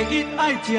食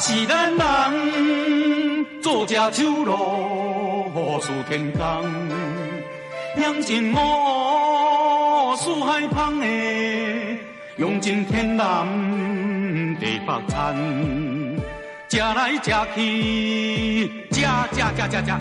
是咱人，做只手路好似天公，养尽我四海芳的，用尽天南地北餐，食来食去，食食食食食，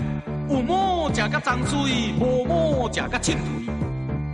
有某食甲脏水，无某食甲清腿，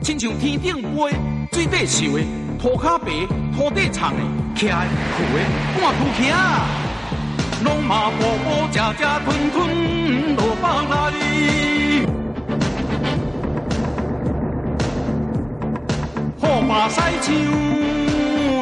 亲像天顶飞，水底游的，涂骹白，土地长的，徛的苦的，半途行，拢嘛步步食食吞吞落腹内。好把西枪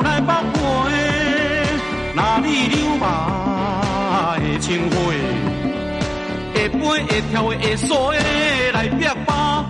来北回，哪里流马的情花，会飞会跳会耍的来壁巴，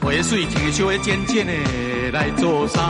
会水清的烧的渐渐的来做衫，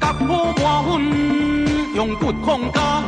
甲破满粉用骨控加，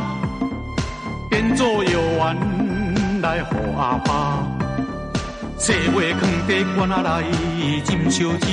变做药丸来予阿爸。细尾放地罐仔内斟烧酒。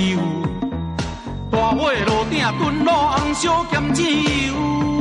大尾路顶炖老红烧咸酒，予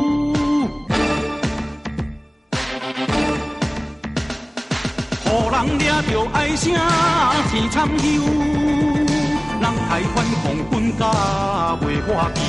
着爱声天参幽，人海反抗分甲袂花球，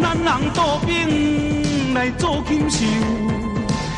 咱人倒兵来做禽兽，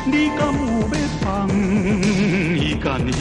你敢有要放伊干休？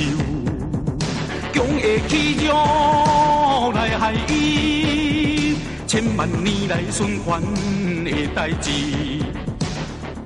强的气弱来害伊，千万年来循环的代志。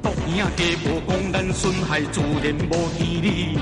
毒影家无讲咱损害自然无天理，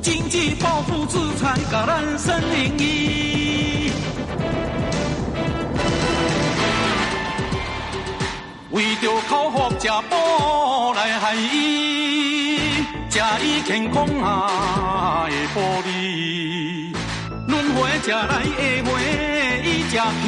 经济报复资产甲咱生灵意。为着口福吃补来害伊，吃伊健康啊的玻璃，轮回吃来下回伊吃去，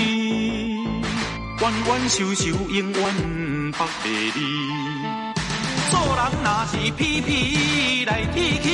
冤冤仇仇永远北地里。做人若是皮皮来铁去，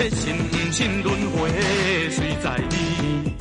要信不信轮回随在你，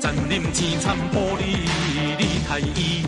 残忍凄惨玻璃你太伊。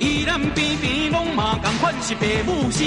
伊咱边边拢嘛共款是爸母生，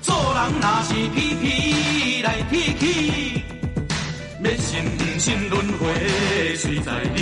做人若是皮皮来铁去，要信不信轮回随在你，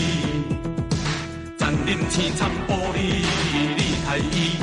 残忍凄惨玻璃你太伊，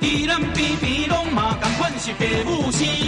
伊咱边边拢嘛共款是爸母生。